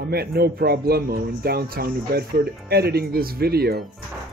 at No Problemo in downtown New Bedford editing this video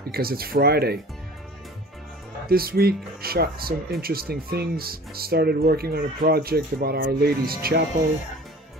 because it's Friday. This week, shot some interesting things, started working on a project about Our Lady's Chapel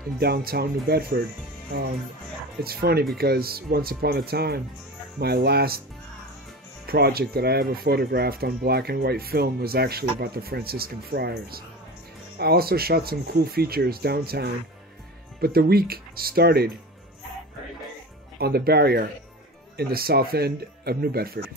in downtown New Bedford. Um, it's funny because once upon a time, my last project that I ever photographed on black and white film was actually about the Franciscan Friars. I also shot some cool features downtown, but the week started on the barrier in the south end of New Bedford.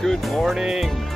Good morning.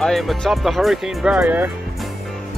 I am atop the hurricane barrier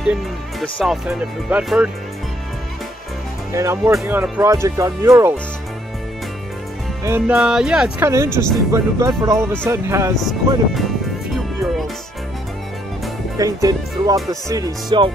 in the south end of New Bedford and I'm working on a project on murals. And uh, yeah, it's kind of interesting, but New Bedford all of a sudden has quite a few murals painted throughout the city. So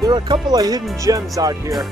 there are a couple of hidden gems out here.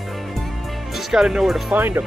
Just got to know where to find them.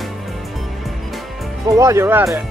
But while you're at it,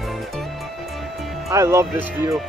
I love this view.